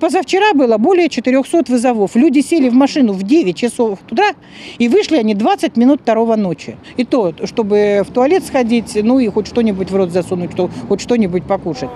Позавчера было более 400 вызовов. Люди сели в машину в 9 часов туда и вышли они 20 минут второго ночи. И то, чтобы в туалет сходить, ну и хоть что-нибудь в рот засунуть, что, хоть что-нибудь покушать.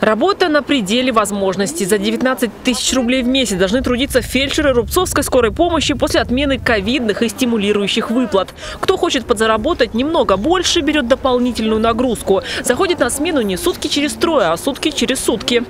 Работа на пределе возможностей. За 19 тысяч рублей в месяц должны трудиться фельдшеры Рубцовской скорой помощи после отмены ковидных и стимулирующих выплат. Кто хочет подзаработать немного больше, берет дополнительную нагрузку. Заходит на смену не сутки через трое, а сутки через сутки.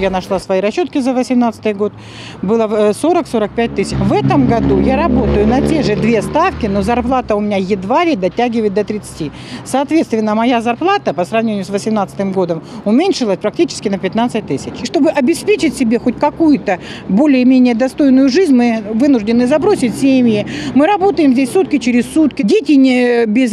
Я нашла свои расчетки за 2018 год. Было э, 40-45 тысяч. В этом году я работаю на те же две ставки, но зарплата у меня едва ли дотягивает до 30. Соответственно, моя зарплата по сравнению с 2018 годом уменьшилась практически на 15 тысяч. Чтобы обеспечить себе хоть какую-то более-менее достойную жизнь, мы вынуждены забросить семьи. Мы работаем здесь сутки через сутки. Дети не без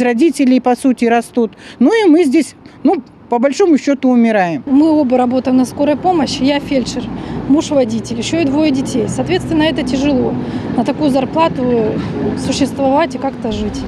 родителей, по сути, растут. Ну и мы здесь, ну, по большому счету умираем. Мы оба работаем на скорой помощи. Я фельдшер, муж водитель, еще и двое детей. Соответственно, это тяжело. На такую зарплату существовать и как-то жить.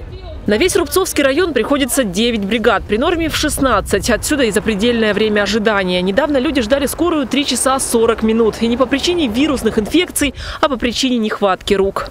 На весь Рубцовский район приходится 9 бригад, при норме в 16. Отсюда и запредельное время ожидания. Недавно люди ждали скорую 3 часа 40 минут. И не по причине вирусных инфекций, а по причине нехватки рук.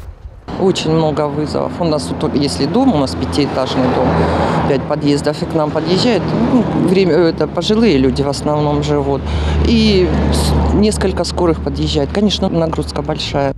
Очень много вызовов. У нас если дом, у нас пятиэтажный дом, пять подъездов, и к нам подъезжают, ну, время, это пожилые люди в основном живут, и несколько скорых подъезжает. Конечно, нагрузка большая.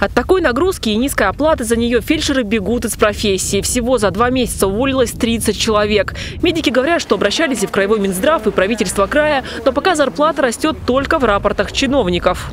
От такой нагрузки и низкой оплаты за нее фельдшеры бегут из профессии. Всего за два месяца уволилось 30 человек. Медики говорят, что обращались и в Краевой Минздрав, и правительство края, но пока зарплата растет только в рапортах чиновников.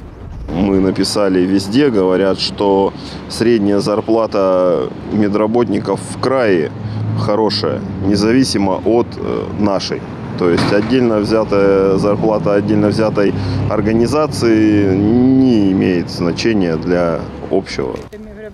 Мы написали везде, говорят, что средняя зарплата медработников в крае хорошая, независимо от э, нашей. То есть отдельно взятая зарплата отдельно взятой организации не имеет значения для общего.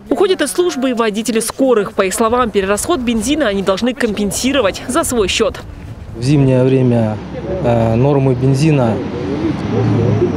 Уходят из службы и водители скорых. По их словам, перерасход бензина они должны компенсировать за свой счет. В зимнее время э, нормы бензина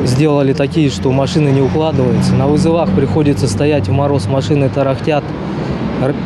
сделали такие, что машины не укладываются. На вызовах приходится стоять в мороз, машины тарахтят.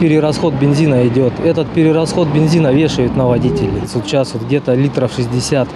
Перерасход бензина идет. Этот перерасход бензина вешают на водителей. Сейчас вот где-то литров 60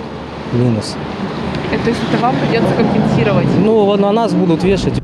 минус. То есть это вам придется компенсировать? Ну, вот на нас будут вешать.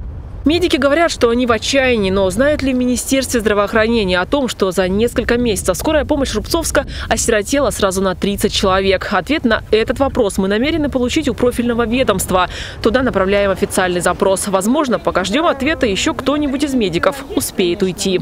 Медики говорят, что они в отчаянии, но знают ли в Министерстве здравоохранения о том, что за несколько месяцев скорая помощь Рубцовска осиротела сразу на 30 человек? Ответ на этот вопрос мы намерены получить у профильного ведомства. Туда направляем официальный запрос. Возможно, пока ждем ответа, еще кто-нибудь из медиков успеет уйти.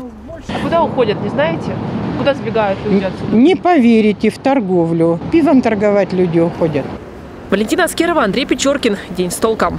А куда уходят, не знаете? Куда сбегают люди отсюда? Не поверите в торговлю. Пивом торговать люди уходят. Валентина Аскерова, Андрей Печоркин. День с толком.